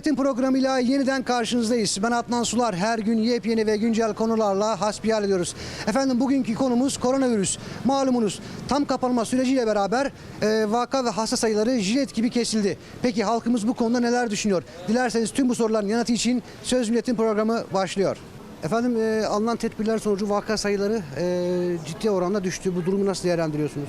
Milletin programıyla yeniden karşınızdayız. Ben Adnan Sular. Her gün yepyeni ve güncel konularla hasbihal ediyoruz. Efendim bugünkü konumuz koronavirüs. Malumunuz tam kapanma süreciyle beraber e, vaka ve hasta sayıları jilet gibi kesildi. Peki halkımız bu konuda neler düşünüyor? Dilerseniz tüm bu soruların yanıtı için Söz Milletin programı başlıyor. Efendim e, alınan tedbirler sonucu vaka sayıları e, ciddi oranda düştü. Bu durumu nasıl değerlendiriyorsunuz?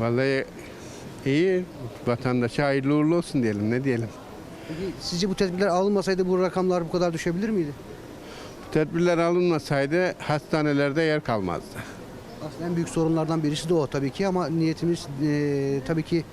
Vallahi iyi. Vatandaşa hayırlı uğurlu olsun diyelim. Ne diyelim? Peki sizce bu tedbirler alınmasaydı bu rakamlar bu kadar düşebilir miydi? Bu tedbirler alınmasaydı hastanelerde yer kalmazdı. Aslında en büyük sorunlardan birisi de o tabii ki ama niyetimiz e, tabii ki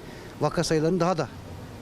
vaka sayılarını daha da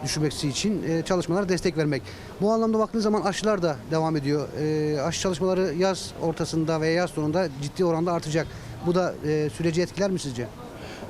düşürmesi için e, çalışmalara destek vermek. Bu anlamda baktığınız zaman aşılar da devam ediyor. E, aşı çalışmaları yaz ortasında veya yaz sonunda ciddi oranda artacak. Bu da e, süreci etkiler mi sizce?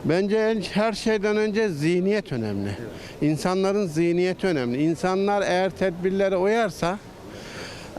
Bence en- her şeyden önce zihniyet önemli. İnsanların zihniyeti önemli. İnsanlar eğer tedbirlere uyarsa,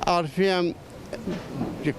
arfiyem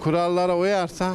kurallara uyarsa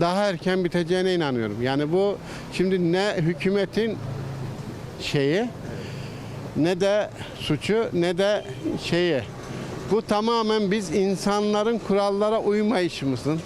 daha erken biteceğine inanıyorum. Yani bu şimdi ne hükümetin şeyi ne de suçu ne de şeyi. Bu tamamen biz insanların kurallara uymayışımızın.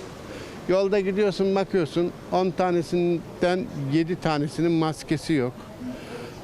Yolda gidiyorsun bakıyorsun 10 tanesinden 7 tanesinin maskesi yok.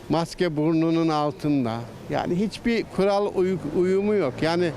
Maske burnunun altında. Yani hiçbir kural uy- uyumu yok. Yani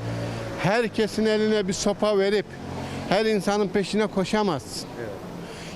herkesin eline bir sopa verip her insanın peşine koşamazsın.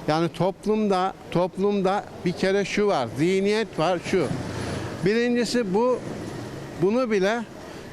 Yani toplumda toplumda bir kere şu var, zihniyet var şu. Birincisi bu bunu bile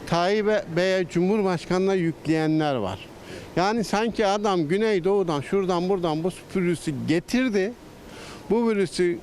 Tayyip Bey'e Cumhurbaşkanı'na yükleyenler var. Yani sanki adam Güneydoğu'dan şuradan buradan bu virüsü getirdi. Bu virüsü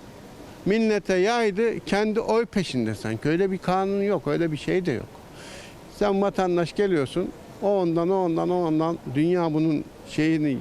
millete yaydı. Kendi oy peşinde sanki. Öyle bir kanun yok. Öyle bir şey de yok. Sen vatandaş geliyorsun. O ondan, o ondan, o ondan. Dünya bunun şeyini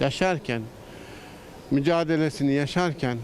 yaşarken, mücadelesini yaşarken,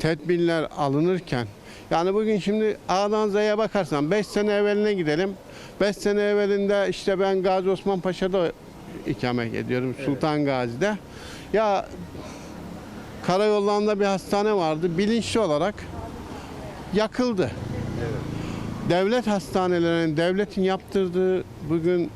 tedbirler alınırken, yani bugün şimdi A'dan Z'ye bakarsan 5 sene evveline gidelim. 5 sene evvelinde işte ben Gazi Osman Paşa'da ikamet ediyorum Sultan Gazi'de. Ya karayollarında bir hastane vardı. Bilinçli olarak yakıldı. Devlet hastanelerinin, devletin yaptırdığı bugün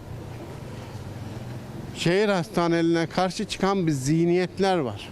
şehir hastanelerine karşı çıkan bir zihniyetler var.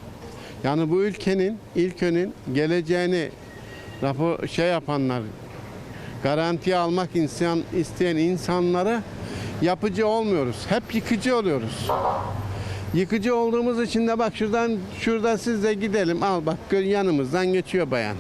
Yani bu ülkenin, ülkenin geleceğini rapor şey yapanlar, garantiye almak insan isteyen insanları yapıcı olmuyoruz. Hep yıkıcı oluyoruz. Yıkıcı olduğumuz için de bak şuradan şuradan siz de gidelim. Al bak yanımızdan geçiyor bayan.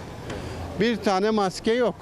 Bir tane maske yok.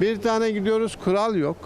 Bir tane gidiyoruz kural yok.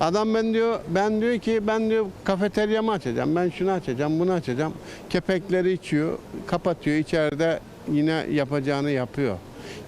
Adam ben diyor ben diyor ki ben diyor kafeteryamı açacağım. Ben şunu açacağım, bunu açacağım. Kepekleri içiyor, kapatıyor içeride yine yapacağını yapıyor.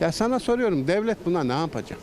Ya sana soruyorum devlet buna ne yapacak?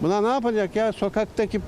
Buna ne yapacak ya sokaktaki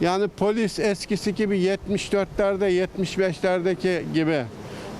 yani polis eskisi gibi 74'lerde 75'lerdeki gibi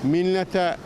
millete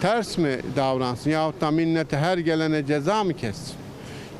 ters mi davransın yahut da millete her gelene ceza mı kessin?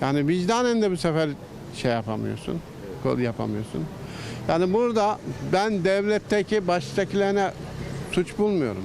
Yani vicdanen de bu sefer şey yapamıyorsun, kol yapamıyorsun. Yani burada ben devletteki baştakilerine suç bulmuyorum.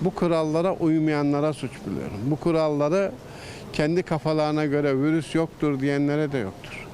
Bu kurallara uymayanlara suç buluyorum. Bu kuralları kendi kafalarına göre virüs yoktur diyenlere de yoktur.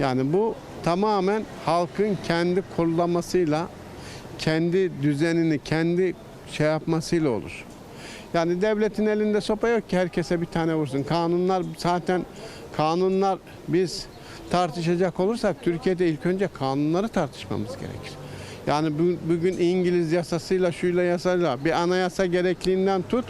Yani bu tamamen halkın kendi kurulamasıyla, kendi düzenini, kendi şey yapmasıyla olur. Yani devletin elinde sopa yok ki herkese bir tane vursun. Kanunlar zaten kanunlar biz tartışacak olursak Türkiye'de ilk önce kanunları tartışmamız gerekir. Yani bu- bugün İngiliz yasasıyla şuyla yasayla bir anayasa gerekliliğinden tut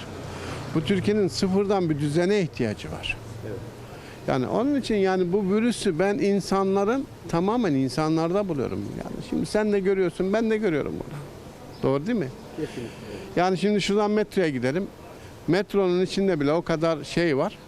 bu Türkiye'nin sıfırdan bir düzene ihtiyacı var. Yani onun için yani bu virüsü ben insanların tamamen insanlarda buluyorum. Yani şimdi sen de görüyorsun ben de görüyorum bunu. Doğru değil mi? Yani şimdi şuradan metroya gidelim. Metronun içinde bile o kadar şey var.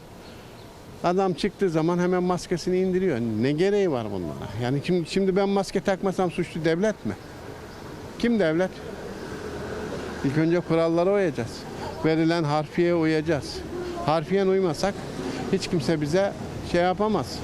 Adam çıktığı zaman hemen maskesini indiriyor. Ne gereği var bunlara? Yani şimdi, şimdi ben maske takmasam suçlu devlet mi? Kim devlet? İlk önce kurallara uyacağız. Verilen harfiye uyacağız. Harfiyen uymasak hiç kimse bize şey yapamaz.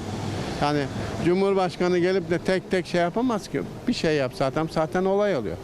Yani Cumhurbaşkanı gelip de tek tek şey yapamaz ki. Bir şey yap zaten zaten olay oluyor.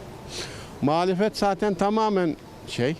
Muhalefet zaten tamamen şey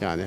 yani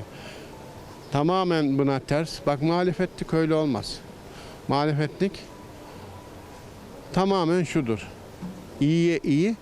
tamamen buna ters. Bak muhalefetlik öyle olmaz. Muhalefetlik tamamen şudur. İyiye iyi,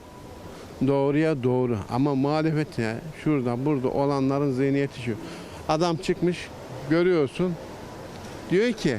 doğruya doğru. Ama muhalefetine şurada burada olanların zihniyeti şu. Adam çıkmış görüyorsun. Diyor ki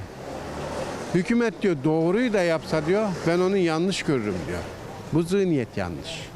hükümet diyor doğruyu da yapsa diyor ben onu yanlış görürüm diyor. Bu zihniyet yanlış.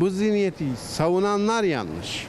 Bu zihniyeti savunanlar yanlış.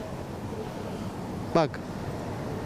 Bak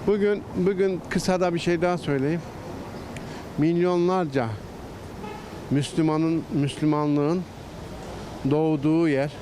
bugün bugün kısa da bir şey daha söyleyeyim. Milyonlarca Müslümanın Müslümanlığın doğduğu yer,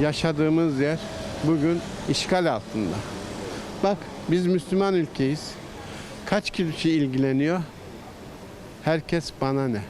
yaşadığımız yer bugün işgal altında. Bak biz Müslüman ülkeyiz. Kaç kişi ilgileniyor? Herkes bana ne?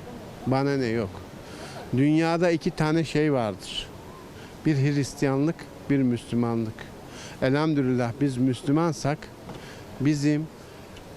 Bana ne yok. Dünyada iki tane şey vardır. Bir Hristiyanlık, bir Müslümanlık. Elhamdülillah biz Müslümansak bizim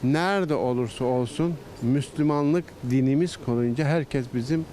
nerede olursa olsun Müslümanlık dinimiz koruyunca herkes bizim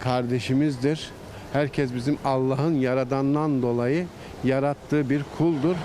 kardeşimizdir. Herkes bizim Allah'ın yaradandan dolayı yarattığı bir kuldur.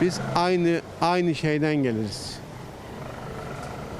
Biz aynı aynı şeyden geliriz.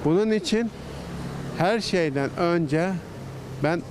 Bunun için her şeyden önce ben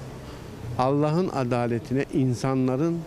Allah'ın adaletine, insanların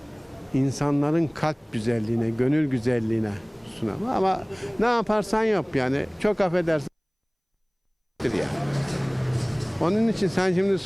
insanların kalp güzelliğine, gönül güzelliğine sunarım. Ama ne yaparsan yap yani çok affedersin. Onun için sen şimdi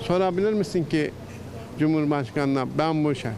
sorabilir misin ki Cumhurbaşkanı'na ben bu şey.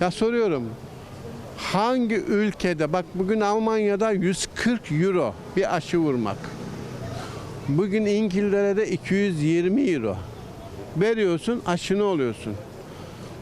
Ya soruyorum. Hangi ülkede bak bugün Almanya'da 140 euro bir aşı vurmak. Bugün İngiltere'de 220 euro. Veriyorsun aşını oluyorsun.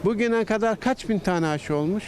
Bugüne kadar kaç bin tane aşı olmuş?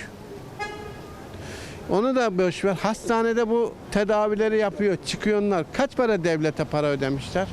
Onu da boş ver. Hastanede bu tedavileri yapıyor. Çıkıyorlar. Kaç para devlete para ödemişler?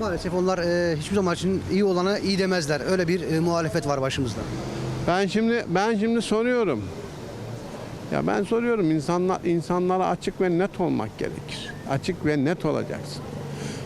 Maalesef onlar e, hiçbir zaman için iyi olana iyi demezler. Öyle bir e, muhalefet var başımızda. Ben şimdi ben şimdi soruyorum. Ya ben soruyorum insanlar insanlara açık ve net olmak gerekir. Açık ve net olacaksın.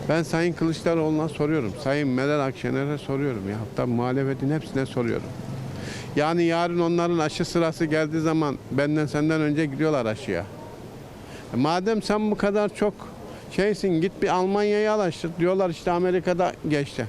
Ben Sayın Kılıçdaroğlu'na soruyorum. Sayın Meral Akşener'e soruyorum ya. Hatta muhalefetin hepsine soruyorum. Yani yarın onların aşı sırası geldiği zaman benden senden önce gidiyorlar aşıya. E madem sen bu kadar çok şeysin git bir Almanya'yı araştır. Diyorlar işte Amerika'da geçti.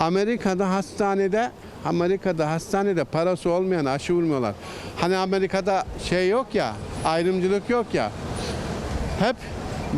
Amerika'da hastanede Amerika'da hastanede parası olmayan aşı vurmuyorlar. Hani Amerika'da şey yok ya, ayrımcılık yok ya. Hep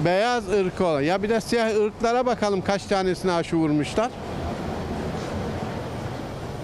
beyaz ırkı olan. Ya bir de siyah ırklara bakalım kaç tanesine aşı vurmuşlar.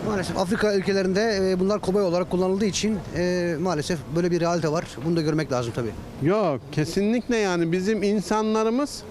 Maalesef Afrika ülkelerinde e, bunlar kobay olarak kullanıldığı için e, maalesef böyle bir realite var. Bunu da görmek lazım tabii. Yok kesinlikle yani bizim insanlarımız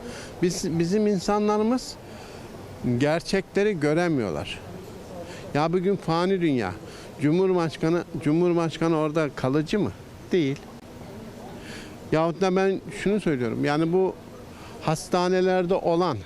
biz, bizim insanlarımız gerçekleri göremiyorlar. Ya bugün fani dünya. Cumhurbaşkanı Cumhurbaşkanı orada kalıcı mı? Değil. Yahut da ben şunu söylüyorum. Yani bu hastanelerde olan,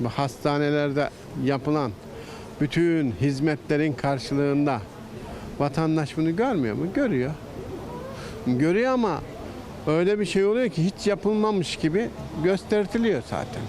bu hastanelerde yapılan bütün hizmetlerin karşılığında vatandaş bunu görmüyor mu? Görüyor. Görüyor ama öyle bir şey oluyor ki hiç yapılmamış gibi göstertiliyor zaten.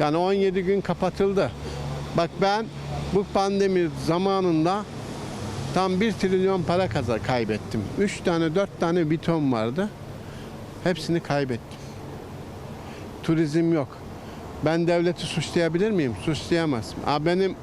Yani 17 gün kapatıldı. Bak ben bu pandemi zamanında tam 1 trilyon para kaza kaybettim. 3 tane 4 tane biton vardı. Hepsini kaybettim. Turizm yok. Ben devleti suçlayabilir miyim? Suçlayamazsın. Aa, benim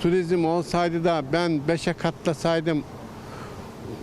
turizm olsaydı da ben 5'e katlasaydım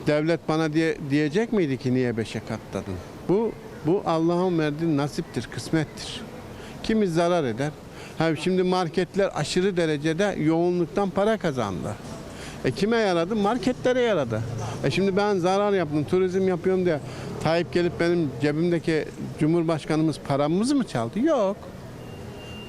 devlet bana diye diyecek miydi ki niye beşe katladın? Bu bu Allah'ın verdiği nasiptir, kısmettir. Kimi zarar eder. Ha, şimdi marketler aşırı derecede yoğunluktan para kazandı. E kime yaradı? Marketlere yaradı. E şimdi ben zarar yaptım, turizm yapıyorum diye Tayyip gelip benim cebimdeki Cumhurbaşkanımız paramızı mı çaldı? Yok.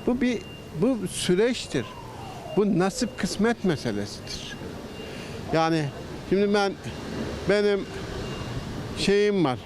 Bu bir bu süreçtir. Bu nasip kısmet meselesidir. Yani şimdi ben benim şeyim var.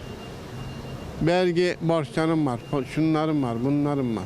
Vergi borçlarım var. Şunlarım var, bunlarım var.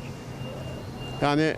Yani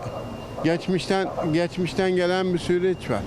geçmişten geçmişten gelen bir süreç var.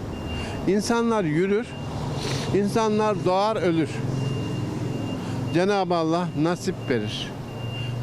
İnsanlar yürür. insanlar doğar ölür. Cenab-ı Allah nasip verir.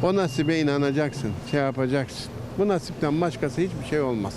O nasibe inanacaksın, şey yapacaksın. Bu nasipten başkası hiçbir şey olmaz.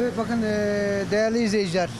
Evet bakın e, değerli izleyiciler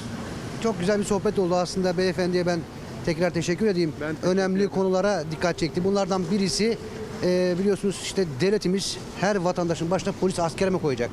çok güzel bir sohbet oldu aslında beyefendiye ben tekrar teşekkür edeyim. Ben teşekkür Önemli konulara dikkat çekti. Bunlardan birisi e, biliyorsunuz işte devletimiz her vatandaşın başına polis asker mi koyacak?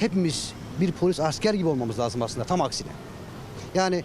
hepimiz bir polis asker gibi olmamız lazım aslında tam aksine. Yani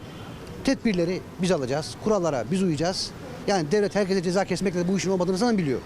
tedbirleri biz alacağız, kurallara biz uyacağız. Yani devlet herkese ceza kesmekle de bu işin olmadığını zaten biliyor.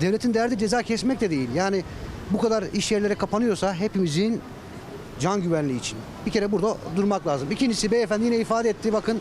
Devletin derdi ceza kesmek de değil. Yani bu kadar iş yerlere kapanıyorsa hepimizin can güvenliği için. Bir kere burada durmak lazım. İkincisi beyefendi yine ifade etti bakın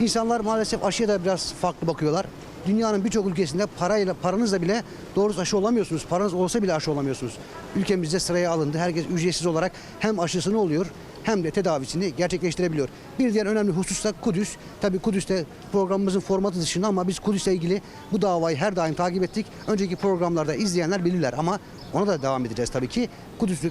insanlar maalesef aşıya da biraz farklı bakıyorlar. Dünyanın birçok ülkesinde parayla paranızla bile doğrusu aşı olamıyorsunuz. Paranız olsa bile aşı olamıyorsunuz. Ülkemizde sıraya alındı. Herkes ücretsiz olarak hem aşısını oluyor hem de tedavisini gerçekleştirebiliyor. Bir diğer önemli husus da Kudüs. Tabii Kudüs'te programımızın formatı dışında ama biz Kudüs'le ilgili bu davayı her daim takip ettik. Önceki programlarda izleyenler bilirler ama ona da devam edeceğiz tabii ki. Kudüslü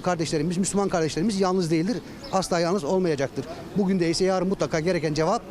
kardeşlerimiz, Müslüman kardeşlerimiz yalnız değildir. Asla yalnız olmayacaktır. Bugün de ise yarın mutlaka gereken cevap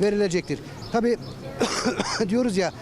verilecektir. Tabii diyoruz ya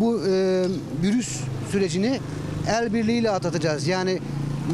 bu e, virüs sürecini el birliğiyle atlatacağız. Yani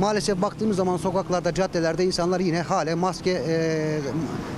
maalesef baktığımız zaman sokaklarda, caddelerde insanlar yine hale maske e,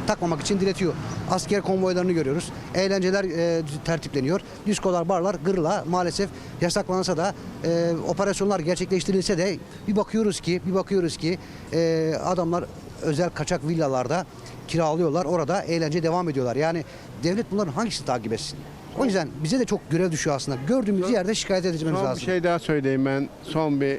takmamak için diretiyor. Asker konvoylarını görüyoruz. Eğlenceler e, tertipleniyor. Diskolar, barlar gırla maalesef yasaklansa da e, operasyonlar gerçekleştirilse de bir bakıyoruz ki, bir bakıyoruz ki e, adamlar özel kaçak villalarda kiralıyorlar. Orada eğlence devam ediyorlar. Yani devlet bunların hangisini takip etsin? O yüzden bize de çok görev düşüyor aslında. Gördüğümüz yerde şikayet edilmemiz Son bir lazım. şey daha söyleyeyim ben son bir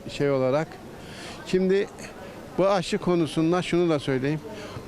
şey olarak. Şimdi bu aşı konusunda şunu da söyleyeyim.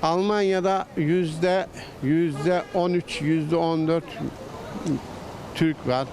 Almanya'da yüzde yüzde 13, yüzde 14 Türk var.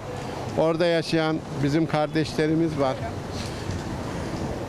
Orada yaşayan bizim kardeşlerimiz var.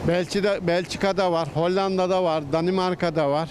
Belçika'da, Belçika'da var, Hollanda'da var, Danimarka'da var.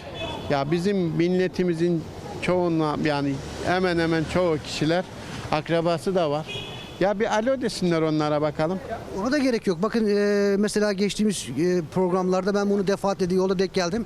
Ya bizim milletimizin çoğunla yani hemen hemen çoğu kişiler akrabası da var. Ya bir alo desinler onlara bakalım. Ona da gerek yok. Bakın e, mesela geçtiğimiz e, programlarda ben bunu defaatle de yolda denk geldim.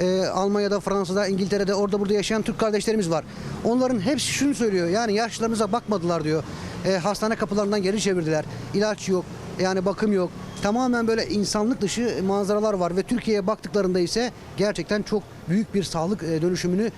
E, Almanya'da, Fransa'da, İngiltere'de orada burada yaşayan Türk kardeşlerimiz var. Onların hepsi şunu söylüyor. Yani yaşlarınıza bakmadılar diyor. E, hastane kapılarından geri çevirdiler. İlaç yok. Yani bakım yok. Tamamen böyle insanlık dışı manzaralar var ve Türkiye'ye baktıklarında ise gerçekten çok büyük bir sağlık e, dönüşümünü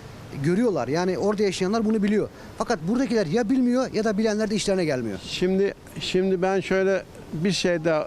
görüyorlar. Yani orada yaşayanlar bunu biliyor. Fakat buradakiler ya bilmiyor ya da bilenler de işlerine gelmiyor. Şimdi şimdi ben şöyle bir şey de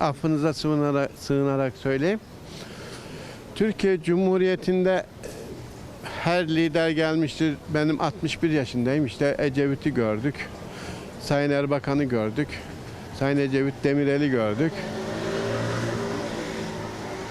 affınıza sığınarak, sığınarak söyleyeyim. Türkiye Cumhuriyeti'nde her lider gelmiştir. Benim 61 yaşındayım. İşte Ecevit'i gördük. Sayın Erbakan'ı gördük. Sayın Ecevit Demirel'i gördük.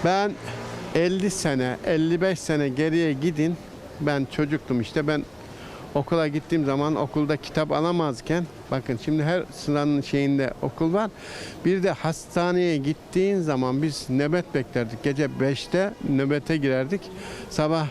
Ben 50 sene, 55 sene geriye gidin. Ben çocuktum işte. Ben okula gittiğim zaman okulda kitap alamazken bakın şimdi her sıranın şeyinde okul var. Bir de hastaneye gittiğin zaman biz nöbet beklerdik. Gece 5'te nöbete girerdik. Sabah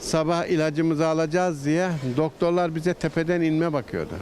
sabah ilacımızı alacağız diye doktorlar bize tepeden inme bakıyordu.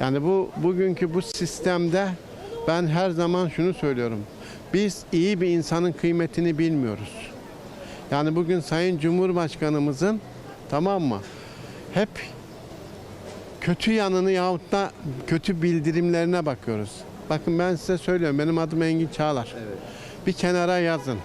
Yani bu bugünkü bu sistemde ben her zaman şunu söylüyorum. Biz iyi bir insanın kıymetini bilmiyoruz. Yani bugün Sayın Cumhurbaşkanımızın tamam mı? Hep kötü yanını yahut da kötü bildirimlerine bakıyoruz. Bakın ben size söylüyorum. Benim adım Engin Çağlar. Bir kenara yazın.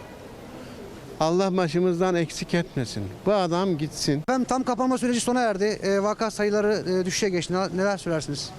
Allah başımızdan eksik etmesin. Bu adam gitsin. Efendim tam kapanma süreci sona erdi. E, vaka sayıları e, düşüşe geçti. Neler- Neler söylersiniz?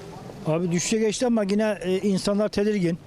Abi düşüşe geçti ama yine e, insanlar tedirgin.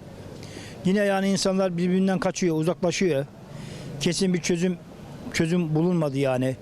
Yine yani insanlar birbirinden kaçıyor, uzaklaşıyor. Kesin bir çözüm çözüm bulunmadı yani.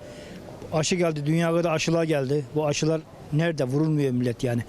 Aşı geldi, dünyada da aşılar geldi. Bu aşılar nerede? Vurulmuyor millet yani.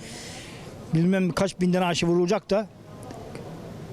Bilmem kaç bin tane aşı vurulacak da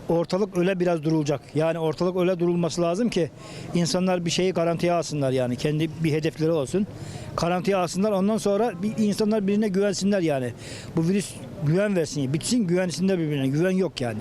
ortalık öyle biraz durulacak. Yani ortalık öyle durulması lazım ki insanlar bir şeyi garantiye alsınlar yani. Kendi bir hedefleri olsun. Garantiye alsınlar. Ondan sonra bir insanlar birine güvensinler yani. Bu virüs güven versin. Bitsin güvensinler birbirine. Güven yok yani.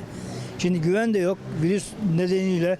Şimdi güven de yok. Virüs nedeniyle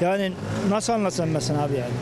yani nasıl anlatsam ben sana abi yani.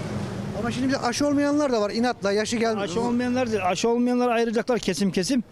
Ama şimdi bir aşı olmayanlar da var. İnatla yaşı gel. Aşı olmayanlar da- aşı olmayanlar ayıracaklar kesim kesim.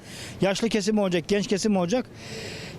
Yaşlı kesim olacak, genç kesim olacak.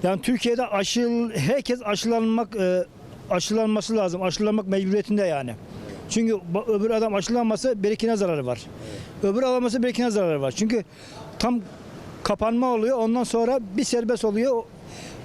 Yani Türkiye'de aşı herkes aşılanmak e, aşılanması lazım. Aşılanmak mecburiyetinde yani. Çünkü ba- öbür adam aşılanmasa berikine zararı var. Öbür alamasa berikine zararı var. Çünkü tam kapanma oluyor. Ondan sonra bir serbest oluyor.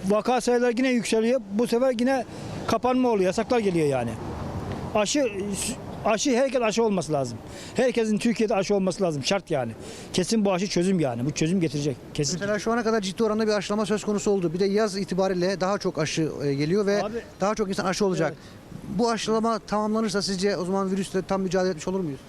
Vaka sayıları yine yükseliyor. Bu sefer yine kapanma oluyor. Yasaklar geliyor yani. Aşı aşı herkes aşı olması lazım. Herkesin Türkiye'de aşı olması lazım. Şart yani. Kesin bu aşı çözüm yani. Bu çözüm getirecek. Kesin. Mesela şu ana kadar ciddi oranda bir aşılama söz konusu oldu. Bir de yaz itibariyle daha çok aşı e, geliyor ve Abi- daha çok insan aşı olacak. bu aşılama tamamlanırsa sizce o zaman virüsle tam mücadele etmiş olur muyuz?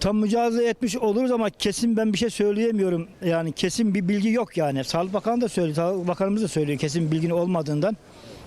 Tam mücadele etmiş oluruz ama kesin ben bir şey söyleyemiyorum. Yani kesin bir bilgi yok yani. Sağlık Bakanı da söylüyor, Sağlık Bakanımız da söylüyor kesin bilginin olmadığından.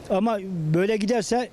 Ama böyle giderse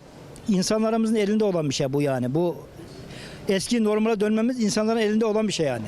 insanlarımızın elinde olan bir şey bu yani. Bu eski normale dönmemiz insanların elinde olan bir şey yani.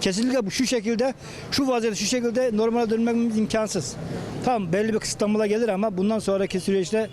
Kesinlikle bu şu şekilde, şu vaziyette şu şekilde normale dönmemiz imkansız. Tam belli bir kısıtlamalar gelir ama bundan sonraki süreçte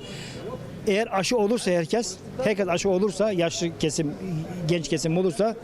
eğer aşı olursa herkes, herkes aşı olursa, yaşlı kesim, genç kesim olursa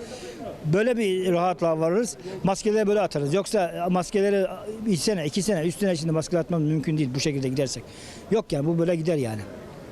böyle bir rahatlığa varırız. Maskeleri böyle atarız. Yoksa maskeleri bir sene, iki sene, üç sene içinde maske atmamız mümkün değil bu şekilde gidersek. Yok yani bu böyle gider yani.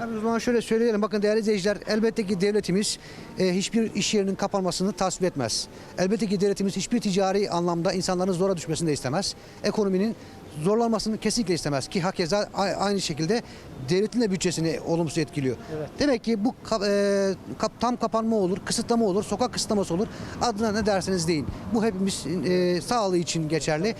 Yani o zaman şöyle söyleyelim. Bakın değerli izleyiciler elbette ki devletimiz e, hiçbir iş yerinin kapanmasını tasvip etmez. Elbette ki devletimiz hiçbir ticari anlamda insanların zora düşmesini de istemez. Ekonominin zorlanmasını kesinlikle istemez ki hakeza aynı şekilde devletin de bütçesini olumsuz etkiliyor. Demek ki bu e, kap- tam kapanma olur, kısıtlama olur, sokak kısıtlaması olur. Adına ne derseniz deyin. Bu hepimiz e, sağlığı için geçerli.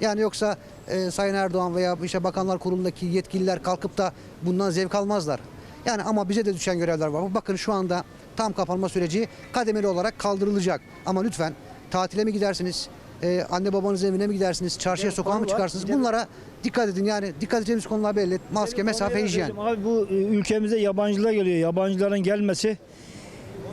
Yani yoksa e, Sayın Erdoğan veya işte Bakanlar Kurulu'ndaki yetkililer kalkıp da bundan zevk almazlar. Yani ama bize de düşen görevler var. Bakın şu anda tam kapanma süreci kademeli olarak kaldırılacak. Ama lütfen tatile mi gidersiniz? E, anne babanızın evine mi gidersiniz? Çarşıya sokağa mı çıkarsınız? Bunlara dikkat edin. Yani dikkat edeceğimiz konular belli. Maske, mesafe, hijyen. Abi bu e, ülkemize yabancılar geliyor. Yabancıların gelmesi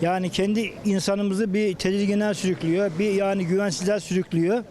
yani kendi insanımızı bir tedirgine sürüklüyor. Bir yani güvensizliğe sürüklüyor.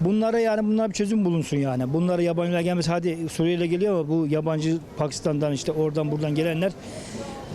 Bunlara yani bunlar bir çözüm bulunsun yani. Bunlara yabancılar gelmesi hadi Suriye'yle geliyor ama bu yabancı Pakistan'dan işte oradan buradan gelenler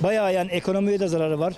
bayağı yani ekonomiye de zararı var.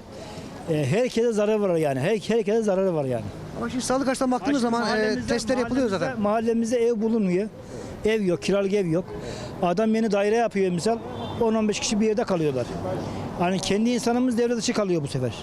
E, herkese zararı var yani. Her, herkese zararı var yani. Ama şimdi sağlık açıdan baktığımız zaman e, testler yapılıyor zaten. Mahallemizde ev bulunmuyor. Ev yok, kiralık ev yok. Adam yeni daire yapıyor misal 10-15 kişi bir yerde kalıyorlar. Hani kendi insanımız devre dışı kalıyor bu sefer.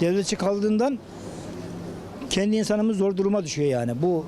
Devre dışı kaldığından kendi insanımız zor duruma düşüyor yani. Bu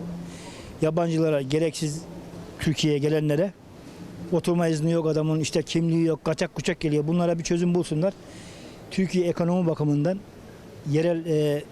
yabancılara gereksiz Türkiye'ye gelenlere oturma izni yok adamın işte kimliği yok kaçak kuçak geliyor. Bunlara bir çözüm bulsunlar. Türkiye ekonomi bakımından yerel e,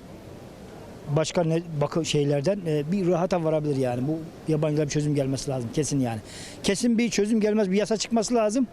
başka ne bakı şeylerden e, bir rahata varabilir yani. Bu yabancılara bir çözüm gelmesi lazım kesin yani. Kesin bir çözüm gelmez bir yasa çıkması lazım.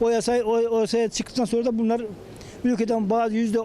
O yasa o, o yasaya çıktıktan sonra da bunlar ülkeden bazı yüzde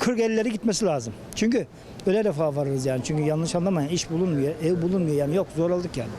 40 elleri gitmesi lazım. Çünkü öyle defa varırız yani. Çünkü yanlış anlamayın iş bulunmuyor, ev bulunmuyor yani yok zor olduk yani.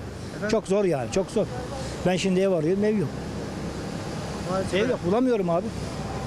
Çok zor yani çok zor. Ben şimdi ev arıyorum ev yok. Ev yok bulamıyorum abi.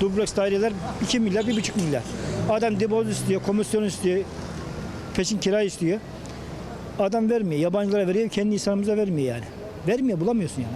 Dubleks daireler 2 milyar 1,5 milyar. Adam depozit istiyor, komisyon istiyor, peşin kira istiyor. Adam vermiyor. Yabancılara veriyor, kendi insanımıza vermiyor yani. Vermiyor, bulamıyorsun yani.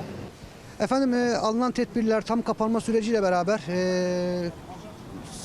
Efendim e, alınan tedbirler tam kapanma süreciyle beraber e,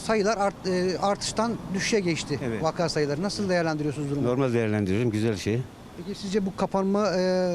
sayılar art- e, artıştan düşüşe geçti. Evet. Vaka sayıları. Nasıl değerlendiriyorsunuz durumu? Normal değerlendiriyorum. Güzel şey. Peki sizce bu kapanma e,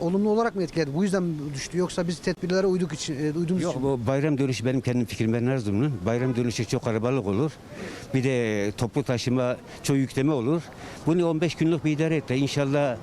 olumlu olarak mı etkiledi? Bu yüzden mi düştü yoksa biz tedbirlere uyduk için, e, uyduğumuz Yok için mi? bu bayram dönüşü benim kendim fikrim ben Erzurumluyum. Bayram dönüşü çok kalabalık olur. Bir de toplu taşıma çoğu yükleme olur. Bunu 15 günlük bir idare etti. İnşallah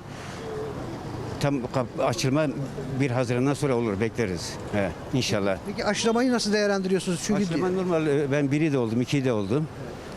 tam kap- açılma 1 Haziran'dan sonra olur bekleriz. He, inşallah. Peki aşılamayı nasıl değerlendiriyorsunuz? Çünkü Açılma normal. e, Ben biri de oldum, iki de oldum.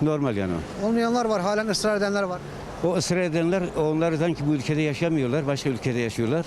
Normal yani o. olmayanlar var, halen ısrar edenler var. O ısrar edenler onlar sanki bu ülkede yaşamıyorlar, başka ülkede yaşıyorlar.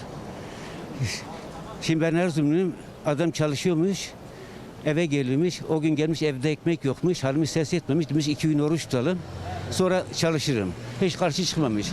Şimdi ben Erzurumluyum, adam çalışıyormuş, eve gelmiş, o gün gelmiş evde ekmek yokmuş, halimiz ses etmemiş, demiş iki gün oruç tutalım, sonra çalışırım. Hiç karşı çıkmamış.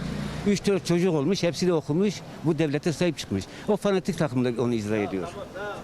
Üç dört çocuk olmuş, hepsi de okumuş, bu devlete sahip çıkmış. O fanatik takım da onu icra ediyor.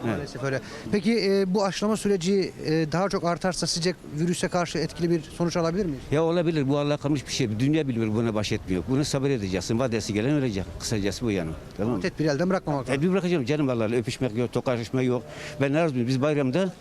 Evet. Maalesef öyle. Peki e, bu aşılama süreci e, daha çok artarsa sizce virüse karşı etkili bir sonuç alabilir miyiz? Ya olabilir, bu Allah kalmış bir şey. Dünya bilmiyor buna baş etmiyor. Bunu sabır edeceksin, vadesi gelen ölecek. Kısacası bu yani. Tamam mı? Tedbiri elden bırakmamak lazım. E bir bırakacağım canım Allah'la öpüşmek yok, tokalaşma yok. Ben Erzurum'da biz bayramda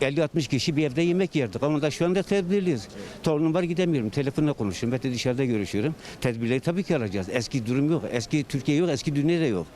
50-60 kişi bir evde yemek yerdik. Ama da şu anda tedbirliyiz. Torunum var gidemiyorum. Telefonla konuşuyorum. Ben de dışarıda görüşüyorum. Tedbirleri tabii ki alacağız. Eski durum yok. Eski Türkiye yok. Eski dünya da yok.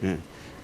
He.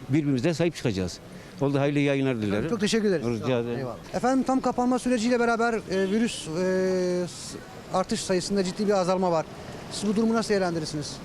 Birbirimize sahip çıkacağız. Oldu hayırlı yayınlar dilerim. Çok teşekkür ederiz. Rica ederim. Eyvallah. Efendim tam kapanma süreciyle beraber e, virüs e, artış sayısında ciddi bir azalma var. Siz bu durumu nasıl değerlendirirsiniz?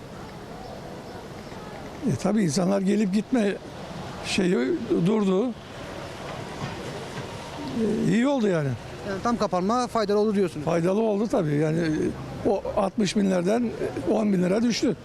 E, tabii insanlar gelip gitme şeyi durdu. E, iyi oldu yani. Yani tam kapanma faydalı olur diyorsunuz. Faydalı oldu tabii. Yani e, o 60 binlerden e, 10 bin lira düştü.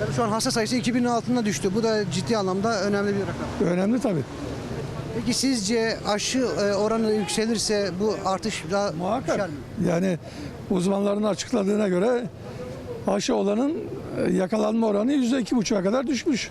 Tabii şu an hasta sayısı 2000'in altına düştü. Bu da ciddi anlamda önemli bir rakam. Önemli tabii. Peki sizce aşı e, oranı yükselirse bu artış daha Muhakkak. düşer mi? Yani uzmanların açıkladığına göre aşı olanın e, yakalanma oranı yüzde iki buçuğa kadar düşmüş.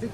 Peki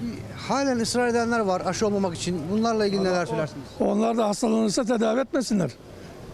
halen ısrar edenler var aşı olmamak için. Bunlarla ilgili neler söylersiniz? Onlar da hastalanırsa tedavi etmesinler.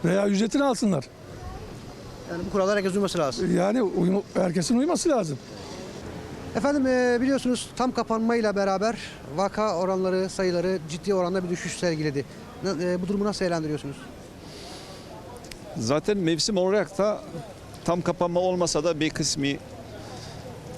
Veya ücretini alsınlar. Yani bu kurallara herkes uyması lazım. Yani uyum- herkesin uyması lazım. Efendim e, biliyorsunuz tam kapanmayla beraber vaka oranları, sayıları ciddi oranda bir düşüş sergiledi. E, bu durumu nasıl değerlendiriyorsunuz? Zaten mevsim olarak da tam kapanma olmasa da bir kısmi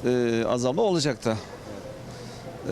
e, azalma olacaktı.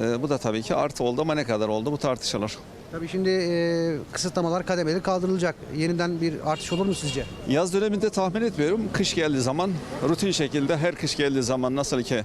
E, bu da tabii ki artı oldu ama ne kadar oldu bu tartışılır. Tabii şimdi e, kısıtlamalar kademeli kaldırılacak. Yeniden bir artış olur mu sizce? Yaz döneminde tahmin etmiyorum. Kış geldiği zaman rutin şekilde her kış geldiği zaman nasıl ki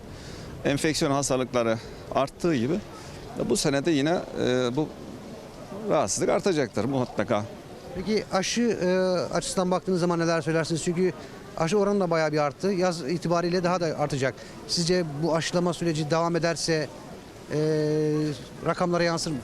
enfeksiyon hastalıkları arttığı gibi bu senede yine e, bu rahatsızlık artacaktır mutlaka. Peki aşı e, açısından baktığınız zaman neler söylersiniz? Çünkü aşı oranı da bayağı bir arttı. Yaz itibariyle daha da artacak. Sizce bu aşılama süreci devam ederse e, rakamlara yansır mı?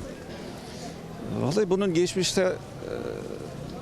Vallahi bunun geçmişte e,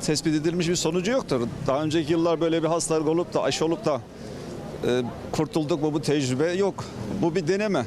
tespit edilmiş bir sonucu yoktur. Daha önceki yıllar böyle bir hastalık olup da aşı olup da e, kurtulduk mu bu tecrübe yok. Bu bir deneme.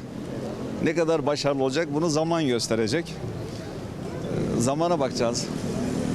Ne kadar başarılı olacak bunu zaman gösterecek. E, zamana bakacağız.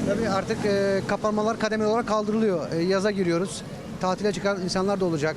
Tabii artık e, kapanmalar kademeli olarak kaldırılıyor. E, yaza giriyoruz. Tatile çıkan insanlar da olacak.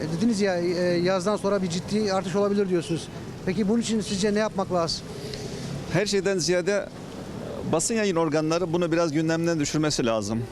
E, dediniz ya e, yazdan sonra bir ciddi artış olabilir diyorsunuz. Peki bunun için sizce ne yapmak lazım? Her şeyden ziyade basın yayın organları bunu biraz gündemden düşürmesi lazım.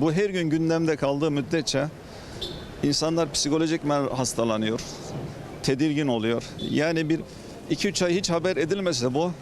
Bu her gün gündemde kaldığı müddetçe insanlar psikolojik hastalanıyor. Tedirgin oluyor. Yani bir 2-3 ay hiç haber edilmese bu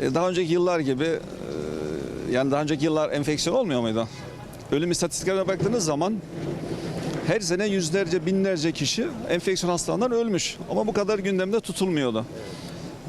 e, daha önceki yıllar gibi e, yani daha önceki yıllar enfeksiyon olmuyor muydu? Ölüm istatistiklerine baktığınız zaman her sene yüzlerce binlerce kişi enfeksiyon hastalığından ölmüş. Ama bu kadar gündemde tutulmuyordu.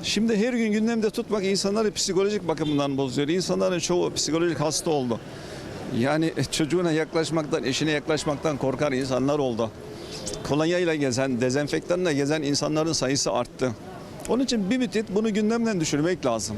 Şimdi her gün gündemde tutmak insanları psikolojik bakımından bozuyor. İnsanların çoğu psikolojik hasta oldu. Yani çocuğuna yaklaşmaktan, eşine yaklaşmaktan korkar insanlar oldu. Kolonyayla gezen, dezenfektanla gezen insanların sayısı arttı. Onun için bir müddet bunu gündemden düşürmek lazım.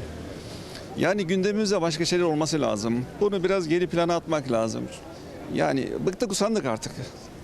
Yani gündemimizde başka şeyler olması lazım. Bunu biraz geri plana atmak lazım. Yani bıktık usandık artık.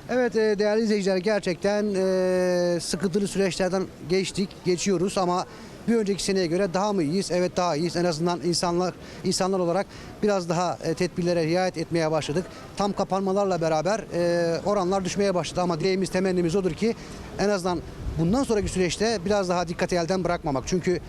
Evet e, değerli izleyiciler gerçekten e, sıkıntılı süreçlerden geçtik, geçiyoruz ama bir önceki seneye göre daha mı iyiyiz? Evet daha iyiyiz. En azından insanlar insanlar olarak biraz daha e, tedbirlere riayet etmeye başladık. Tam kapanmalarla beraber e, oranlar düşmeye başladı ama dileğimiz temennimiz odur ki en azından bundan sonraki süreçte biraz daha dikkati elden bırakmamak. Çünkü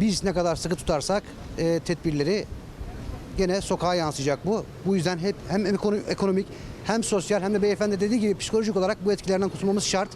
biz ne kadar sıkı tutarsak e, tedbirleri gene sokağa yansıyacak bu. Bu yüzden hep hem ekono- ekonomik hem sosyal hem de beyefendi dediği gibi psikolojik olarak bu etkilerden kurtulmamız şart.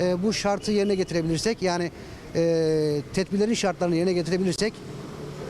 Ee, bu şartı yerine getirebilirsek yani e, tedbirlerin şartlarını yerine getirebilirsek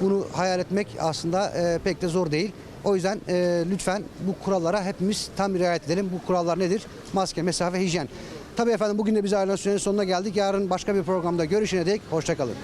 bunu hayal etmek aslında e, pek de zor değil. O yüzden e, lütfen bu kurallara hepimiz tam riayet edelim. Bu kurallar nedir? Maske, mesafe, hijyen. Tabii efendim bugün de biz ayrılan sürenin sonuna geldik. Yarın başka bir programda görüşene dek hoşçakalın.